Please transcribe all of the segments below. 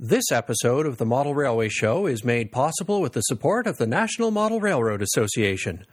This episode of the Model Railway Show is made possible with the support of the National Model Railroad Association.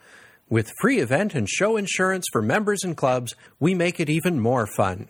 With free event and show insurance for members and clubs, we make it even more fun.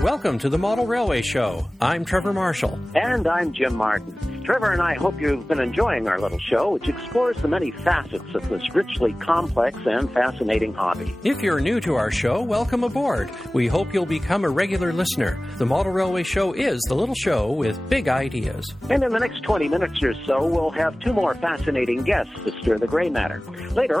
Welcome to the Model Railway Show. I'm Trevor Marshall. And I'm Jim Martin. Trevor and I hope you've been enjoying our little show, which explores the many facets of this richly complex and fascinating hobby. If you're new to our show, welcome aboard. We hope you'll become a regular listener. The Model Railway Show is the little show with big ideas. And in the next 20 minutes or so, we'll have two more fascinating guests to stir the gray matter. Later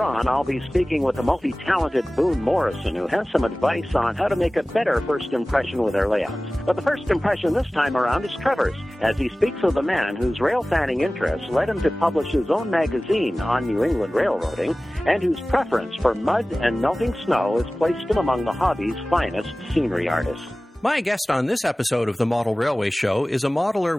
on, I'll be speaking with the multi talented Boone Morrison, who has some advice on how to make a better first impression with our layouts. But the first impression this time around is Trevor's, as he speaks of the man whose rail fanning interests led him to publish his own magazine on New England railroading, and whose preference for mud and melting snow has placed him among the hobby's finest scenery artists. My guest on this episode of the Model Railway Show is a modeler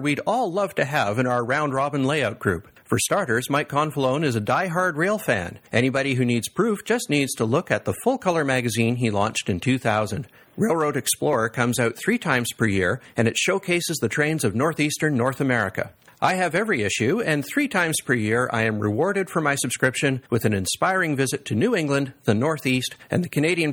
we'd all love to have in our round robin layout group. For starters, Mike Confalone is a die-hard rail fan. Anybody who needs proof just needs to look at the full color magazine he launched in 2000. Railroad Explorer comes out three times per year, and it showcases the trains of northeastern North America. I have every issue, and three times per year I am rewarded for my subscription with an inspiring visit to New England, the Northeast, and the Canadian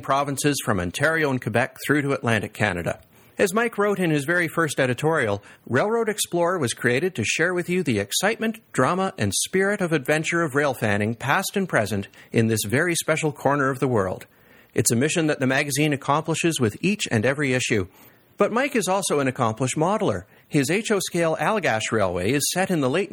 provinces from Ontario and Quebec through to Atlantic Canada. As Mike wrote in his very first editorial, Railroad Explorer was created to share with you the excitement, drama, and spirit of adventure of rail fanning, past and present, in this very special corner of the world. It's a mission that the magazine accomplishes with each and every issue. But Mike is also an accomplished modeler. His HO scale Allagash Railway is set in the late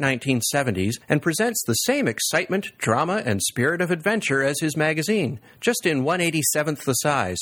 1970s and presents the same excitement, drama, and spirit of adventure as his magazine, just in 187th the size.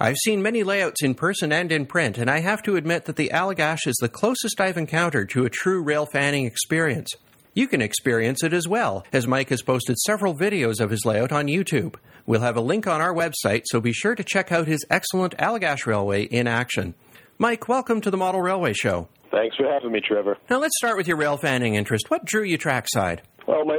I've seen many layouts in person and in print, and I have to admit that the Allagash is the closest I've encountered to a true rail fanning experience. You can experience it as well, as Mike has posted several videos of his layout on YouTube. We'll have a link on our website, so be sure to check out his excellent Allagash Railway in action. Mike, welcome to the Model Railway Show. Thanks for having me, Trevor. Now let's start with your rail fanning interest. What drew you trackside? Well, my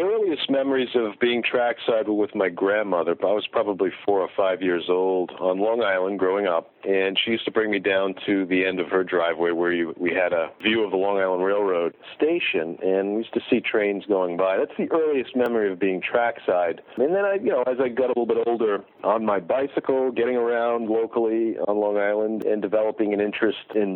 earliest memories of being trackside were with my grandmother. I was probably four or five years old on Long Island growing up, and she used to bring me down to the end of her driveway where you, we had a view of the Long Island Railroad station, and we used to see trains going by. That's the earliest memory of being trackside. And then I, you know, as I got a little bit older, on my bicycle, getting around locally on Long Island, and developing an interest in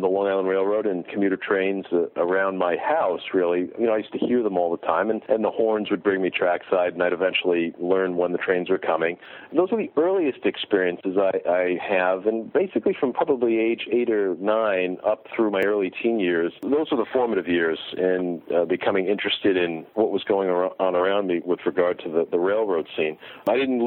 the Long Island Railroad and commuter trains uh, around my house. Really, you know, I used to hear them all the time, and and the horns would bring me trackside, and I'd eventually learn when the trains were coming. And those are the earliest experiences I, I have, and basically from probably age eight or nine up through my early teen years, those are the formative years in uh, becoming interested in what was going on around me with regard to the, the railroad scene. I didn't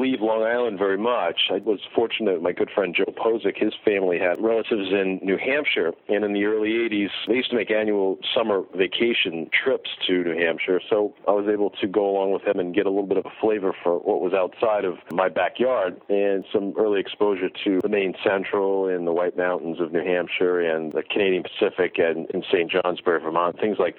leave Long Island very much. I was fortunate. My good friend Joe Posick, his family had relatives in New Hampshire, and in the early 80s, they used to make annual summer vacation trips to New Hampshire. So I was able to go along with him and get a little bit of a flavor for what was outside of my backyard and some early exposure to the Maine Central and the White Mountains of New Hampshire and the Canadian Pacific and in St. Johnsbury, Vermont. Things like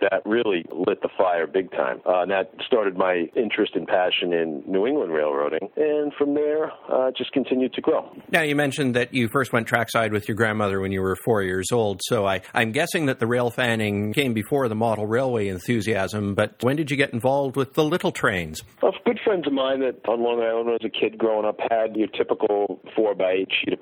that really lit the fire big time. Uh, and that started my interest and passion in New England railroading. And from there, uh, just continued to grow. Now, you mentioned that you first went trackside with your grandmother when you were four years old. So I, I'm guessing that the rail fanning came before the model railway enthusiasm. But when did you get involved with the little trains? Well, good friends of mine that on Long Island when I was a kid growing up had your typical 4 by 8 sheet of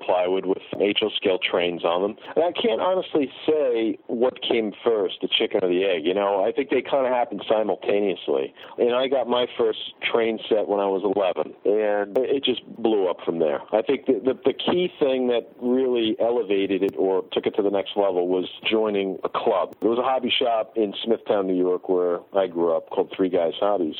plywood with HO scale trains on them. And I can't honestly say what came first, the chicken or the egg. You know, I think they kind of happened simultaneously. And I got my first train set when I was 11, and it just blew up from there. I think the, the, the key thing that really elevated it or took it to the next level was joining a club. There was a hobby shop in Smithtown, New York, where I grew up called Three Guys Hobbies,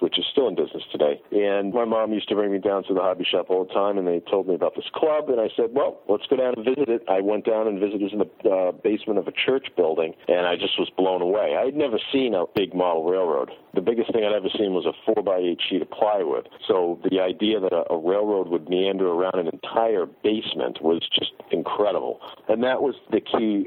which is still in business today. And my mom used to bring me down to the hobby shop all the time, and they told me about this club, and I said, well, let's go down and visit it. I went down and visited in the uh, basement of a church building, and I just was blown away. I had never seen a big model railroad. The biggest thing I'd ever seen was a four by eight sheet of plywood. So the idea that a, a railroad would meander around an entire basement was just incredible. And that was the key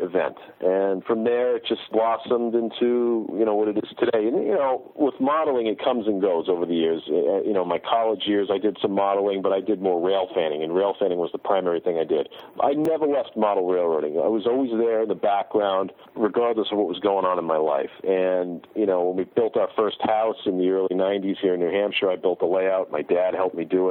event. And from there, it just blossomed into you know what it is today. And you know, with modeling, it comes and goes over the years. Uh, you know, my college years, I did some modeling, but I did more rail fanning, and rail fanning was the primary thing I did. I never left model railroading. I was always there in the background, regardless of what was going on in my life. And you know, when we built our first house in the early '90s here in New Hampshire, I built the layout. My dad helped me do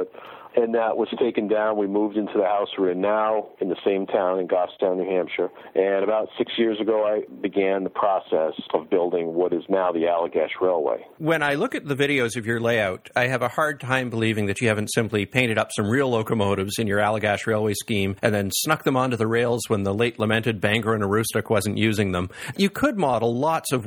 it and that was taken down. We moved into the house we're in now in the same town in Goffstown, New Hampshire. And about six years ago, I began the process of building what is now the Allagash Railway. When I look at the videos of your layout, I have a hard time believing that you haven't simply painted up some real locomotives in your Allagash Railway scheme and then snuck them onto the rails when the late lamented Bangor and Aroostook wasn't using them. You could model lots of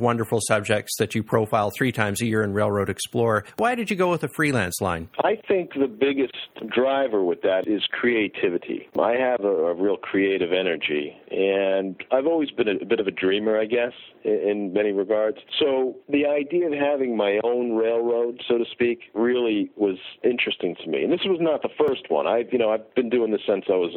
wonderful subjects that you profile three times a year in Railroad Explorer. Why did you go with a freelance line? I think the biggest driver with that is creativity. I have a, a real creative energy, and I've always been a, a bit of a dreamer, I guess, in, in many regards. So the idea of having my own railroad, so to speak, really was interesting to me. And this was not the first one. I, you know, I've been doing this since I was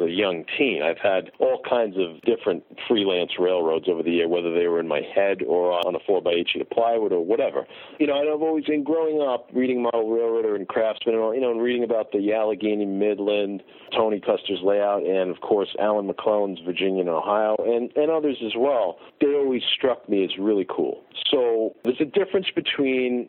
a young teen. I've had all kinds of different freelance railroads over the year, whether they were in my head or on a four by eight sheet of plywood or whatever. You know, I've always been growing up reading Model Railroader and Craftsman, and all, you know, and reading about the Allegheny Midland, Tony Koester's layout, and of course Allen McClelland's Virginia and Ohio, and, and others as well. They always struck me as really cool. So there's a difference between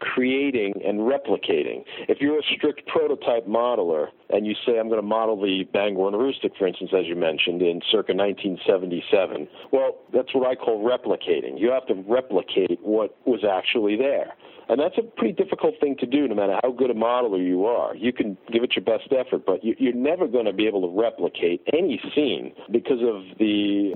creating and replicating. If you're a strict prototype modeler and you say, I'm going to model the Bangor and Aroostook, for instance, as you mentioned, in circa 1977, well, that's what I call replicating. You have to replicate what was actually there. And that's a pretty difficult thing to do, no matter how good a modeler you are. You can give it your best effort, but you're never going to be able to replicate any scene because of the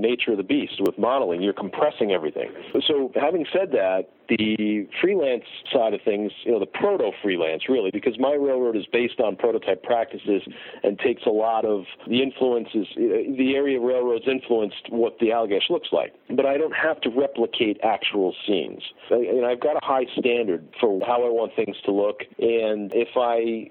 nature of the beast with modeling. You're compressing everything. So, having said that, the freelance side of things, you know, the proto freelance really, because my railroad is based on prototype practices and takes a lot of the influences, uh, the area railroads influenced what the Allagash looks like. But I don't have to replicate actual scenes. Know, I've got a high standard for how I want things to look, and if I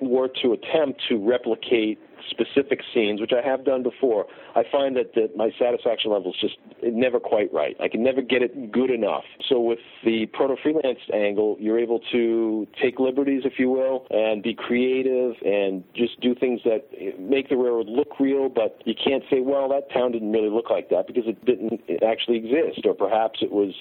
were to attempt to replicate specific scenes, which I have done before, I find that, that my satisfaction level is just never quite right. I can never get it good enough. So with the proto freelance angle, you're able to take liberties, if you will, and be creative and just do things that make the railroad look real, but you can't say, well, that town didn't really look like that because it didn't actually exist, or perhaps it was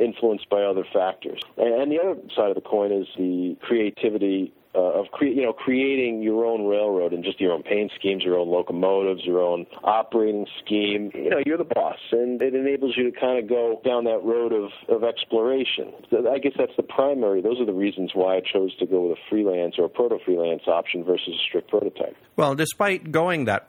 influenced by other factors. And the other side of the coin is the creativity uh, of cre- you know creating your own railroad and just your own paint schemes, your own locomotives, your own operating scheme. You know, you're the boss, and it enables you to kind of go down that road of of exploration. I guess that's the primary. Those are the reasons why I chose to go with a freelance or a proto freelance option versus a strict prototype. Well, despite going that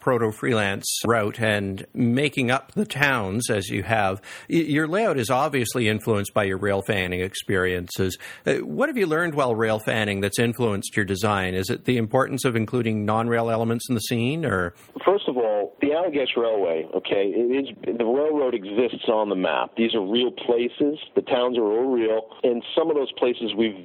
proto freelance route and making up the towns as you have, your layout is obviously influenced by your rail fanning experiences. Uh, what have you learned while rail fanning that's influenced your design? Is it the importance of including non-rail elements in the scene, or first of all, the Allagash Railway? Okay, it is the railroad exists on the map. These are real places. The towns are all real, and some of those places we've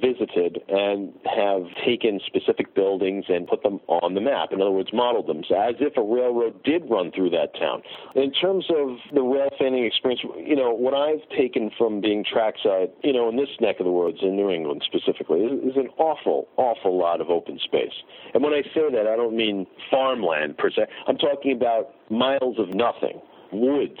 visited and have taken specific buildings and put them on the map. In other words, modeled them as if a railroad did run through that town. In terms of the rail fanning experience, you know, what I've taken from being trackside, you know, in this neck of the woods in New England specifically, is, is an awful, awful lot of open space. And when I say that, I don't mean farmland per se. I'm talking about miles of nothing, woods,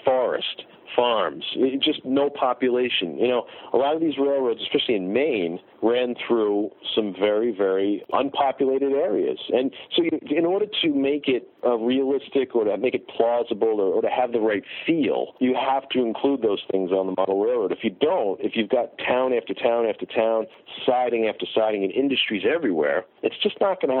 forest, farms, just no population. You know, a lot of these railroads, especially in Maine, ran through some very, very unpopulated areas. And so, in order to make it uh, realistic or to make it plausible or, or to have the right feel, you have to include those things on the model railroad. If you don't, if you've got town after town after town, siding after siding, and industries everywhere, it's just not going to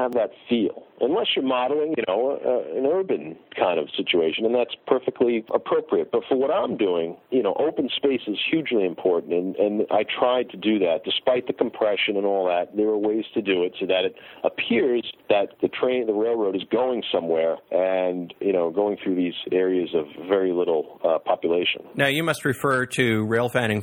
have that feel unless you're modeling, you know, uh, an urban kind of situation, and that's perfectly appropriate. But for what I'm doing, you know, open space is hugely important, and, and I tried to do that despite the compression and all that. There are ways to do it so that it appears that the train, the railroad is going somewhere, and you know, going through these areas of very little uh, population. Now, you must refer to rail fanning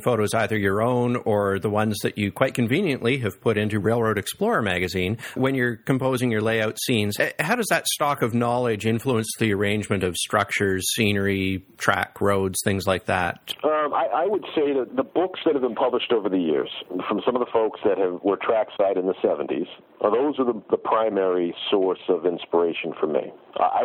photos, either your own or the ones that you quite conveniently have put into Railroad Explorer magazine when you're composing your layout scenes. Eh, how does that stock of knowledge influence the arrangement of structures, scenery, track, roads, things like that? Um, I, I, would say that the books that have been published over the years from some of the folks that have, were trackside in the 70s, uh, those are the, the primary source of inspiration for me. I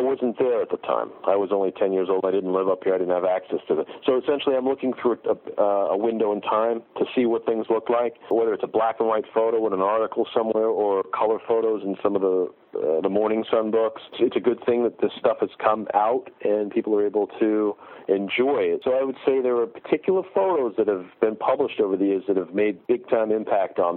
wasn't there at the time. I was only 10 years old. I didn't live up here. I didn't have access to it. So essentially, I'm looking through a, a, a window in time to see what things look like, whether it's a black and white photo in an article somewhere or color photos and some of the uh, the Morning Sun books. It's a good thing that this stuff has come out and people are able to enjoy it. So I would say there are particular photos that have been published over the years that have made big time impact on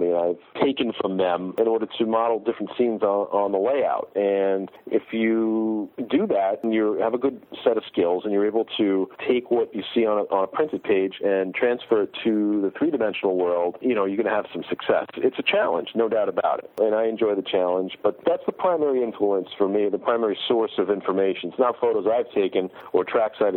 me. And I've taken from them in order to model different scenes on, on the layout. And if you do that and you have a good set of skills and you're able to take what you see on a, on a printed page and transfer it to the three dimensional world, you know, you're going to have some success. It's a challenge, no doubt about it. And I enjoy the challenge, but that's the primary influence for me, the primary source of information. It's not photos I've taken or trackside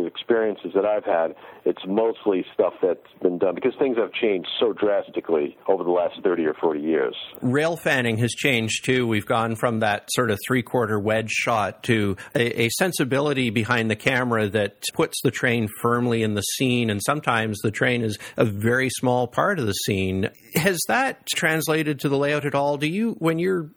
experiences that I've had, it's mostly stuff that's been done because things have changed so drastically over the last 30 or 40 years. Rail fanning has changed too. We've gone from that sort of three quarter wedge shot to a, a sensibility behind the camera that puts the train firmly in the scene, and sometimes the train is a very small part of the scene. Has that translated to the layout at all? Do you, when you're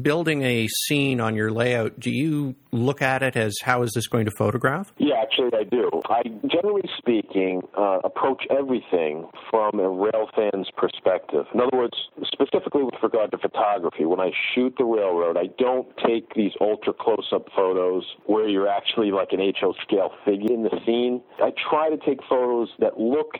building a scene on your layout, do you look at it as how is this going to photograph? Yeah, actually, I do. I, generally speaking, uh, approach everything from a rail fan's perspective. In other words, specifically with regard to photography, when I shoot the railroad, I don't take these ultra close up photos where you're actually like an HO scale figure in the scene. I try to take photos that look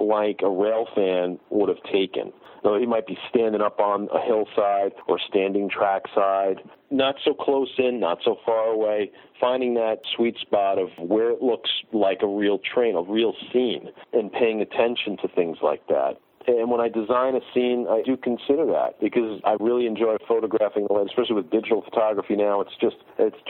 like a rail fan would have taken. So he might be standing up on a hillside or standing trackside, not so close in, not so far away, finding that sweet spot of where it looks like a real train, a real scene, and paying attention to things like that. And when I design a scene, I do consider that because I really enjoy photographing the land, especially with digital photography now. It's just, it's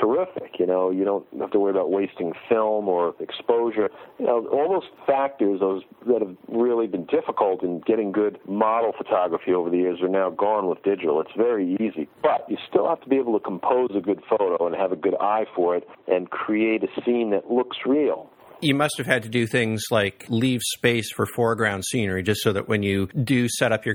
terrific. You know, you don't have to worry about wasting film or exposure. You know, all those factors, those that have really been difficult in getting good model photography over the years are now gone with digital. It's very easy. But you still have to be able to compose a good photo and have a good eye for it and create a scene that looks real. You must have had to do things like leave space for foreground scenery just so that when you do set up your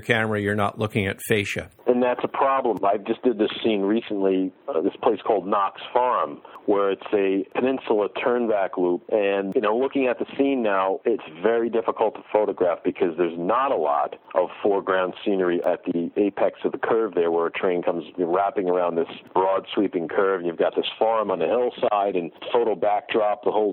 camera, you're not looking at fascia. And that's a problem. I just did this scene recently, uh, this place called Knox Farm, where it's a peninsula turnback loop. And, you know, looking at the scene now, it's very difficult to photograph because there's not a lot of foreground scenery at the apex of the curve there where a train comes wrapping around this broad sweeping curve. And you've got this farm on the hillside and photo backdrop, the whole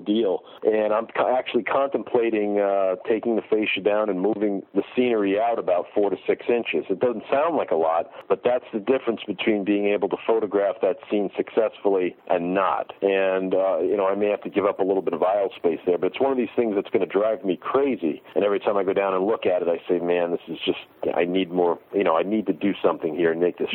deal. And and I'm actually contemplating uh, taking the fascia down and moving the scenery out about four to six inches. It doesn't sound like a lot, but that's the difference between being able to photograph that scene successfully and not. And uh, you know, I may have to give up a little bit of aisle space there, but it's one of these things that's going to drive me crazy. And every time I go down and look at it, I say, "Man, this is just I need more. You know, I need to do something here and make this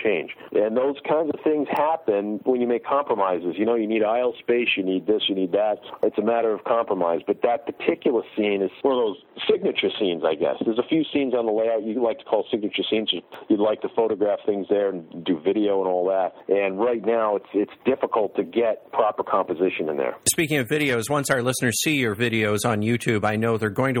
change." And those kinds of things happen when you make compromises. You know, you need aisle space, you need this, you need that. It's a matter of compromise compromise. But that particular scene is one of those signature scenes, I guess. There's a few scenes on the layout you like to call signature scenes. You'd like to photograph things there and do video and all that. And right now, it's it's difficult to get proper composition in there. Speaking of videos, once our listeners see your videos on YouTube, I know they're going to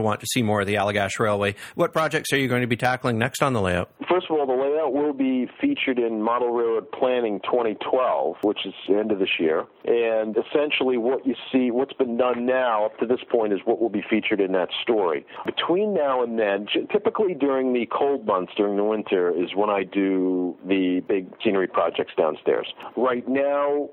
want to see more of the Allagash Railway. What projects are you going to be tackling next on the layout? First of all, the layout will be featured in Model Railroad Planning 2012, which is the end of this year. And essentially, what you see, what's been done now up to this point is what will be featured in that story. Between now and then, typically during the cold months, during the winter, is when I do the big scenery projects downstairs. Right now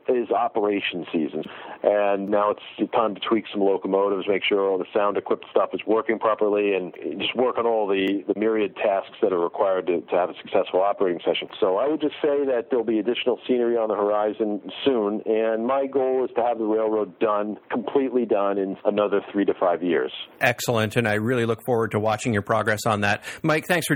is operation season, and now it's time to tweak some locomotives, make sure all the sound equipped stuff is working properly, and just work on all the, the myriad tasks that are required to, to have a successful operating session. So I would just say that there'll be additional scenery on the horizon soon, and my goal is to have the railroad done, completely done in another three to five years. Excellent, and I really look forward to watching your progress on that. Mike, thanks for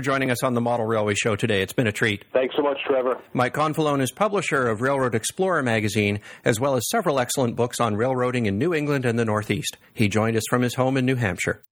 joining us on the Model Railway Show today. It's been a treat. Thanks so much, Trevor. Mike Confalone is publisher of Railroad Explorer magazine, as well as several excellent books on railroading in New England and the Northeast. He joined us from his home in New Hampshire.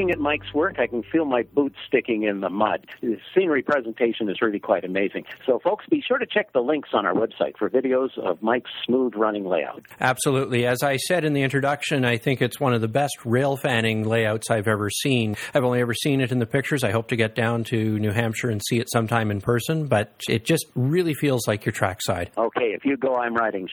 Looking at Mike's work, I can feel my boots sticking in the mud. The scenery presentation is really quite amazing. So, folks, be sure to check the links on our website for videos of Mike's smooth running layout. Absolutely. As I said in the introduction, I think it's one of the best rail fanning layouts I've ever seen. I've only ever seen it in the pictures. I hope to get down to New Hampshire and see it sometime in person, but it just really feels like your trackside. Okay, if you go, I'm riding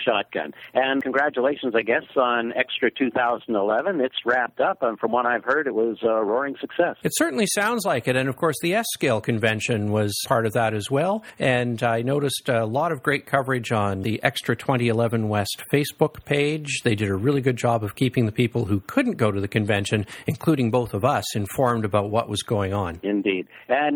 shotgun. And congratulations, I guess, on Extra 2011. It's wrapped up, and from what I've heard, it was uh, a roaring success. It certainly sounds like it. And of course, the S Scale convention was part of that as well. And I noticed a lot of great coverage on the Extra 2011 West Facebook page. They did a really good job of keeping the people who couldn't go to the convention, including both of us, informed about what was going on. Indeed. And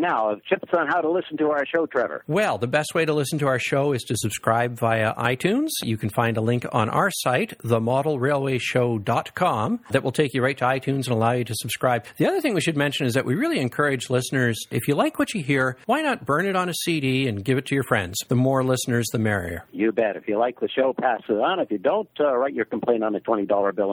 now, tips on how to listen to our show, Trevor. Well, the best way to listen to our show is to subscribe via iTunes. You can find a link on our site, themodelrailwayshow.com, that will take you right to iTunes and allow you to subscribe. The other thing we should mention is that we really encourage listeners, if you like what you hear, why not burn it on a CD and give it to your friends? The more listeners, the merrier. You bet. If you like the show, pass it on. If you don't, uh, write your complaint on a $20 bill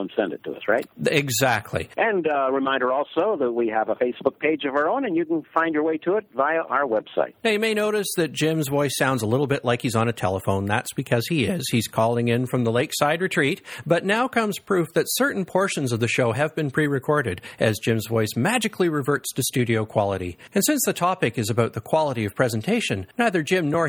and send it to us, right? Exactly. And a uh, reminder also that we have a Facebook page of our own, and you can find your way to it via our website. Now, you may notice that Jim's voice sounds a little bit like he's on a telephone. That's because he is. He's calling in from the lakeside retreat. But now comes proof that certain portions of the show have been pre recorded, as Jim's voice magically reverts to studio quality. And since the topic is about the quality of presentation, neither Jim nor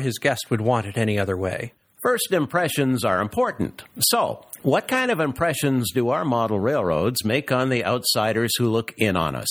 his guest would want it any other way. First impressions are important. So, what kind of impressions do our model railroads make on the outsiders who look in on us?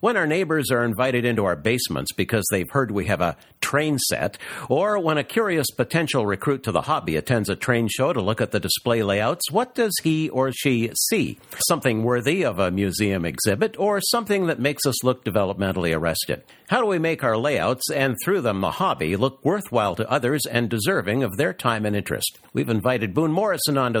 When our neighbors are invited into our basements because they've heard we have a train set, or when a curious potential recruit to the hobby attends a train show to look at the display layouts, what does he or she see? Something worthy of a museum exhibit, or something that makes us look developmentally arrested? How do we make our layouts and through them the hobby look worthwhile to others and deserving of their time and interest? We've invited Boone Morrison onto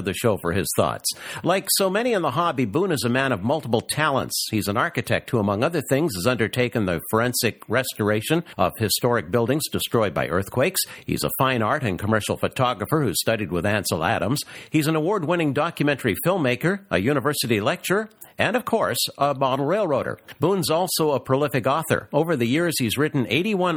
the show for his thoughts. Like so many in the hobby, Boone is a man of multiple talents. He's an architect who, among other things, has undertaken the forensic restoration of historic buildings destroyed by earthquakes. He's a fine art and commercial photographer who studied with Ansel Adams. He's an award winning documentary filmmaker, a university lecturer, and of course, a model railroader. Boone's also a prolific author. Over the years, he's written 81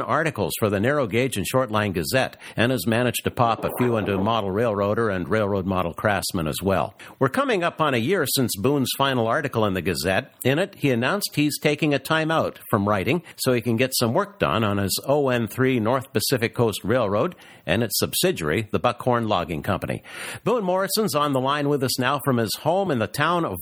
articles for the Narrow Gauge and Short Line Gazette and has managed to pop a few into Model Railroader and Railroad Model Craftsman as well. We're coming up on a year since Boone's final article in the Gazette. In it, he announced he's taking a time out from writing so he can get some work done on his ON3 North Pacific Coast Railroad and its subsidiary, the Buckhorn Logging Company. Boone Morrison's on the line with us now from his home in the town of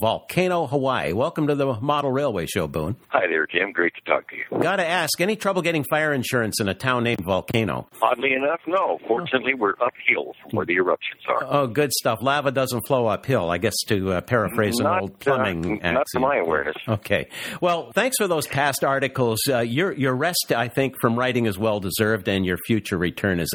Volcano, Hawaii. Welcome to the Model Railway Show, Boone. Hi there, Jim. Great to talk to you. Got to ask, any trouble getting fire insurance in a town named Volcano? Oddly enough, no. Fortunately, we're uphill from where the eruptions are. Oh, good stuff. Lava doesn't flow uphill, I guess, to uh, paraphrase not, an old plumbing uh, Not to my awareness. Okay. Well, thanks for those past articles. Uh, your, your rest, I think, from writing is well deserved, and your future return is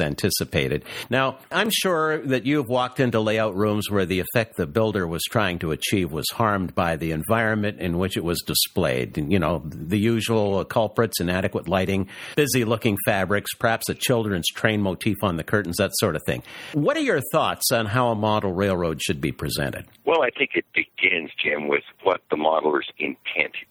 anticipated. Now, I'm sure that you've walked into layout rooms where the effect the builder was trying to achieve was harmed by the environment in which it was displayed. You know, the usual uh, culprits, inadequate lighting, busy looking fabrics, perhaps a children's train motif on the curtains, that sort of thing. What are your thoughts on how a model railroad should be presented? Well, I think it begins, Jim, with what the modeler's intent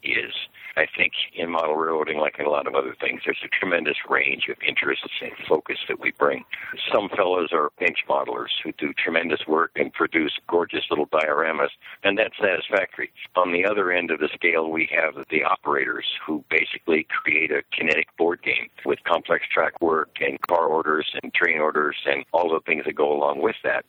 is. I think in model railroading, like in a lot of other things, there's a tremendous range of interests and focus that we bring. Some fellows are bench modelers who do tremendous work and produce gorgeous little dioramas, and that's satisfactory. On the other end of the scale, we have the operators who basically create a kinetic board game with complex track work and car orders and train orders and all the things that go along with that.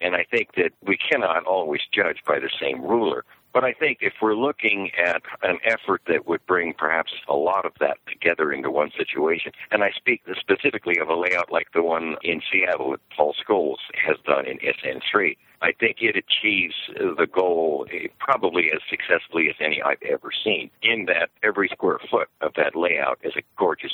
And I think that we cannot always judge by the same ruler. But I think if we're looking at an effort that would bring perhaps a lot of that together into one situation, and I speak specifically of a layout like the one in Seattle that Paul Scoles has done in SN3, I think it achieves the goal eh, probably as successfully as any I've ever seen, in that every square foot of that layout is a gorgeous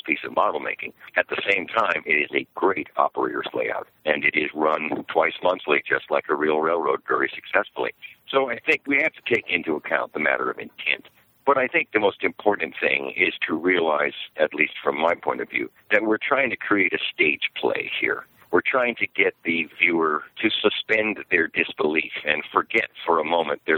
piece of model making. At the same time, it is a great operator's layout, and it is run twice monthly, just like a real railroad, very successfully. So I think we have to take into account the matter of intent. But I think the most important thing is to realize, at least from my point of view, that we're trying to create a stage play here We're trying to get the viewer to suspend their disbelief and forget for a moment they're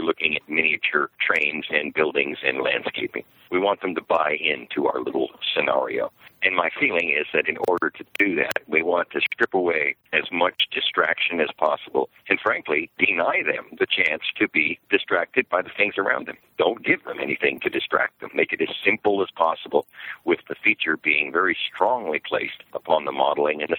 looking at miniature trains and buildings and landscaping. We want them to buy into our little scenario. And my feeling is that in order to do that, we want to strip away as much distraction as possible and, frankly, deny them the chance to be distracted by the things around them. Don't give them anything to distract them. Make it as simple as possible, with the feature being very strongly placed upon the modeling and the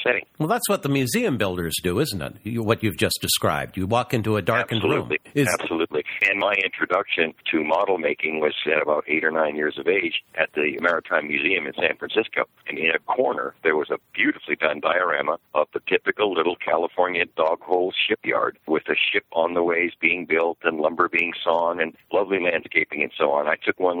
setting. Well, that's what the museum builders do, isn't it? You, what you've just described. You walk into a darkened Absolutely. room. Is... Absolutely. And my introduction to model making was at about eight or nine years of age at the Maritime Museum in San Francisco. And in a corner, there was a beautifully done diorama of the typical little California dog hole shipyard with a ship on the ways being built and lumber being sawn and lovely landscaping and so on. I took one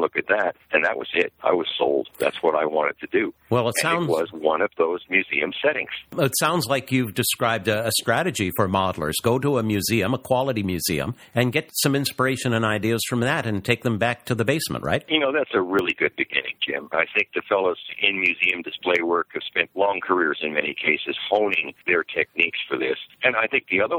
look at that, and that was it. I was sold. That's what I wanted to do. Well, it And sounds it was one of those museum settings. it sounds like you've described a, a strategy for modelers. Go to a museum, a quality museum, and get some inspiration and ideas from that, and take them back to the basement. Right? You know, that's a really good beginning, Jim. I think the fellows in museum display work have spent long careers in many cases honing their techniques for this. And I think the other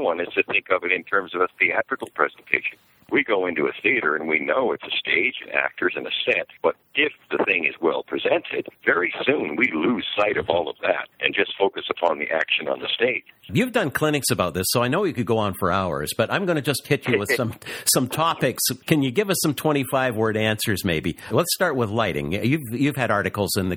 one is to think of it in terms of a theatrical presentation. We go into a theater and we know it's a stage and actors and a set, but if the thing is well presented, very soon we lose sight of all of that and just focus upon the action on the stage. You've done clinics about this, so I know you could go on for hours. But I'm going to just hit you with some some topics. Can you give us some 25 word answers, maybe? Let's start with lighting. You've you've had articles in the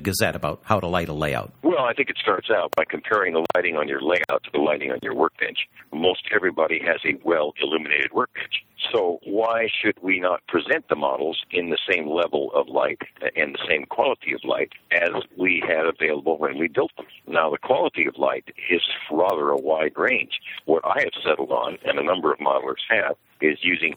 Gazette about how to light a layout. Well, I think it starts out by comparing the lighting on your layout to the lighting on your workbench. Most everybody has a well illuminated workbench. So why should we not present the models in the same level of light and the same quality of light as we had available when we built them? Now, the quality of light is rather a wide range. What I have settled on, and a number of modelers have, is using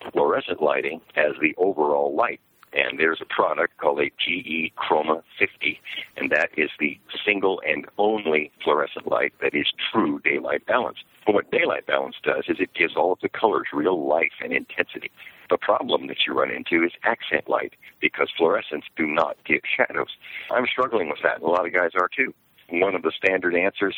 fluorescent lighting as the overall light. And there's a product called a GE Chroma 50, and that is the single and only fluorescent light that is true daylight balance. But what daylight balance does is it gives all of the colors real life and intensity. The problem that you run into is accent light because fluorescents do not give shadows. I'm struggling with that, and a lot of guys are too. One of the standard answers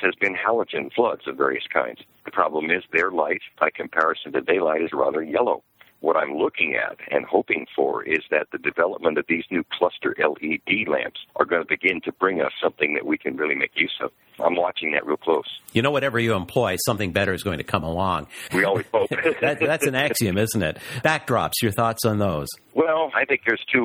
has been halogen floods of various kinds. The problem is their light, by comparison to daylight, is rather yellow. What I'm looking at and hoping for is that the development of these new cluster LED lamps are going to begin to bring us something that we can really make use of. I'm watching that real close. You know, whatever you employ, something better is going to come along. We always hope. that, that's an axiom, isn't it? Backdrops, your thoughts on those? Well, I think there's two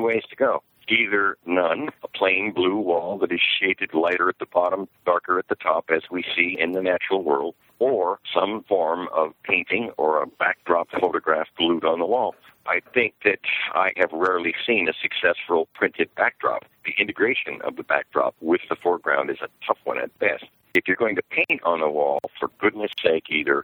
ways to go. Either none, a plain blue wall that is shaded lighter at the bottom, darker at the top, as we see in the natural world, or some form of painting or a backdrop photograph glued on the wall. I think that I have rarely seen a successful printed backdrop. The integration of the backdrop with the foreground is a tough one at best. If you're going to paint on a wall, for goodness sake, either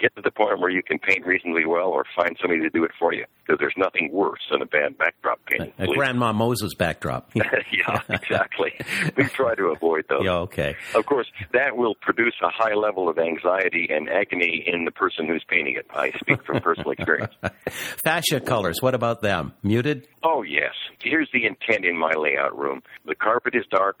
get to the point where you can paint reasonably well or find somebody to do it for you. Because there's nothing worse than a bad backdrop painting. A Grandma Moses backdrop. yeah, exactly. we try to avoid those. Yeah, okay. Of course, that will produce a high level of anxiety and agony in the person who's painting it. I speak from personal experience. Fascia colors, what about them? Muted? Oh, yes. Here's the intent in my layout room. The carpet is dark.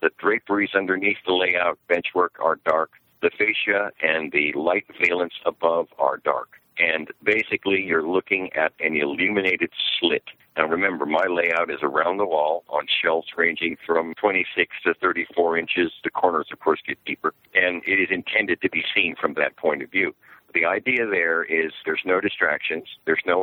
The draperies underneath the layout benchwork are dark. The fascia and the light valence above are dark. And basically, you're looking at an illuminated slit. Now, remember, my layout is around the wall on shelves ranging from 26 to 34 inches. The corners, of course, get deeper. And it is intended to be seen from that point of view. The idea there is there's no distractions, there's no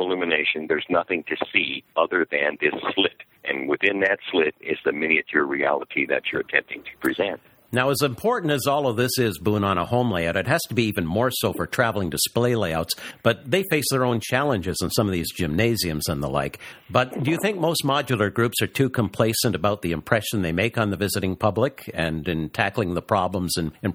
illumination, there's nothing to see other than this slit. And within that slit is the miniature reality that you're attempting to present. Now, as important as all of this is, Boone, on a home layout, it has to be even more so for traveling display layouts. But they face their own challenges in some of these gymnasiums and the like. But do you think most modular groups are too complacent about the impression they make on the visiting public and in tackling the problems and, and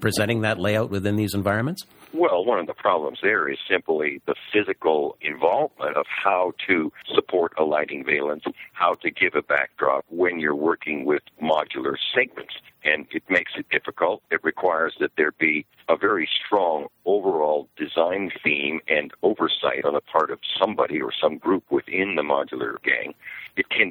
presenting that layout within these environments? Well, one of the problems there is simply the physical involvement of how to support a lighting valence, how to give a backdrop when you're working with modular segments. And it makes it difficult. It requires that there be a very strong overall design theme and oversight on the part of somebody or some group within the modular gang. It can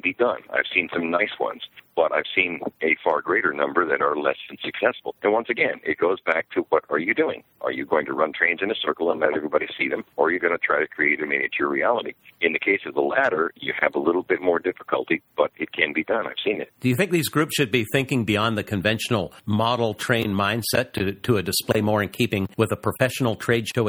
be done. I've seen some nice ones. But I've seen a far greater number that are less than successful. And once again, it goes back to what are you doing? Are you going to run trains in a circle and let everybody see them, or are you going to try to create a miniature reality? In the case of the latter, you have a little bit more difficulty, but it can be done. I've seen it. Do you think these groups should be thinking beyond the conventional model train mindset to, to a display more in keeping with a professional trade show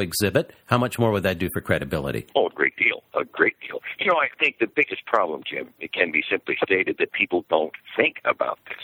exhibit? How much more would that do for credibility? Oh, a great deal. A great deal. You know, I think the biggest problem, Jim, it can be simply stated that people don't think about this.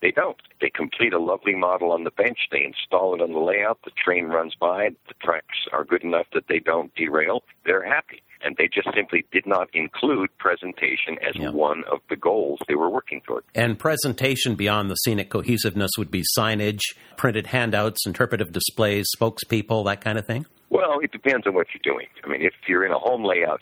They don't. They complete a lovely model on the bench. They install it on the layout. The train runs by. The tracks are good enough that they don't derail. They're happy. And they just simply did not include presentation as Yeah. one of the goals they were working toward. And presentation beyond the scenic cohesiveness would be signage, printed handouts, interpretive displays, spokespeople, that kind of thing? Well, it depends on what you're doing. I mean, if you're in a home layout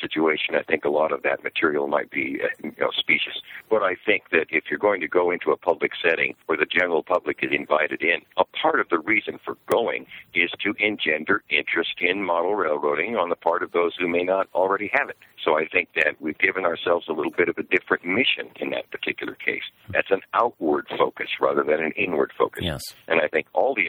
situation, I think a lot of that material might be, uh, you know, specious. But I think that if you're going to go into a public setting where the general public is invited in, a part of the reason for going is to engender interest in model railroading on the part of those who may not already have it. So I think that we've given ourselves a little bit of a different mission in that particular case. That's an outward focus rather than an inward focus. Yes. And I think all the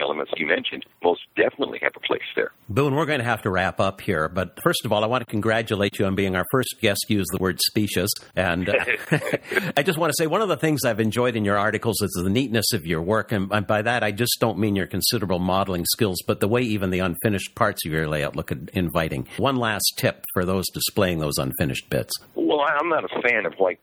elements you mentioned most definitely have a place there. Boone, we're going to have to wrap up here, but first of all, I want to congratulate you on being our first guest to use the word specious. And uh, I just want to say one of the things I've enjoyed in your articles is the neatness of your work. And and by that, I just don't mean your considerable modeling skills, but the way even the unfinished parts of your layout look inviting. One last tip for those displaying those unfinished bits. Well, I'm not a fan of white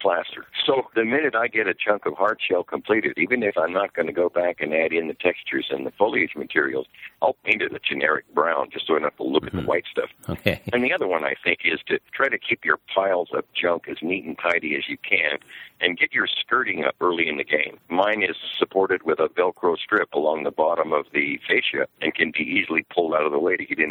plaster. So the minute I get a chunk of hard shell completed, even if I'm not going to go back and add in the textures and the foliage materials, I'll paint it a generic brown just so I don't have to look at the mm-hmm. white stuff. Okay. And the other one I think is to try to keep your piles of junk as neat and tidy as you can and get your skirting up early in the game. Mine is supported with a Velcro strip along the bottom of the fascia and can be easily pulled out of the way to get in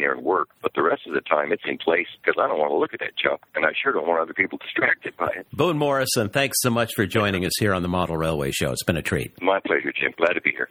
there and work. But the rest of the time it's in place because I don't want to look at that junk and I sure don't want other people distracted by it. Boone Morrison, thanks so much for joining us here on the Model Railway Show. It's been a treat. My pleasure, Jim. Glad to be here.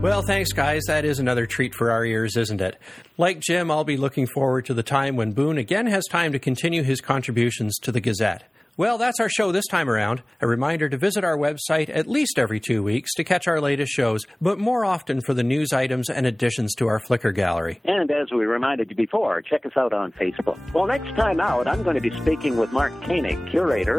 Well, thanks, guys. That is another treat for our ears, isn't it? Like Jim, I'll be looking forward to the time when Boone again has time to continue his contributions to the Gazette. Well, that's our show this time around. A reminder to visit our website at least every two weeks to catch our latest shows, but more often for the news items and additions to our Flickr gallery. And as we reminded you before, check us out on Facebook. Well, next time out, I'm going to be speaking with Mark Koenig, curator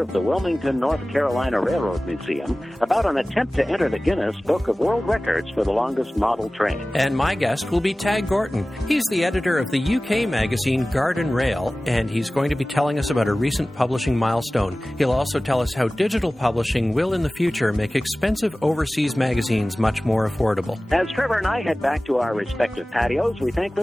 of the Wilmington, North Carolina Railroad Museum, about an attempt to enter the Guinness Book of World Records for the longest model train. And my guest will be Tag Gorton. He's the editor of the UK magazine Garden Rail, and he's going to be telling us about a recent publishing milestone. He'll also tell us how digital publishing will in the future make expensive overseas magazines much more affordable. As Trevor and I head back to our respective patios, we thank the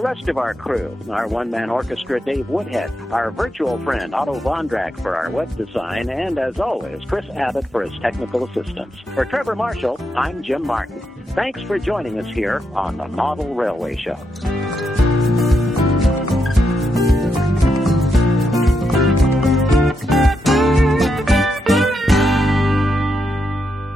rest of our crew, our one-man orchestra, Dave Woodhead, our virtual friend, Otto Vondrak, for our web design, and as always, Chris Abbott for his technical assistance. For Trevor Marshall, I'm Jim Martin. Thanks for joining us here on the Model Railway Show.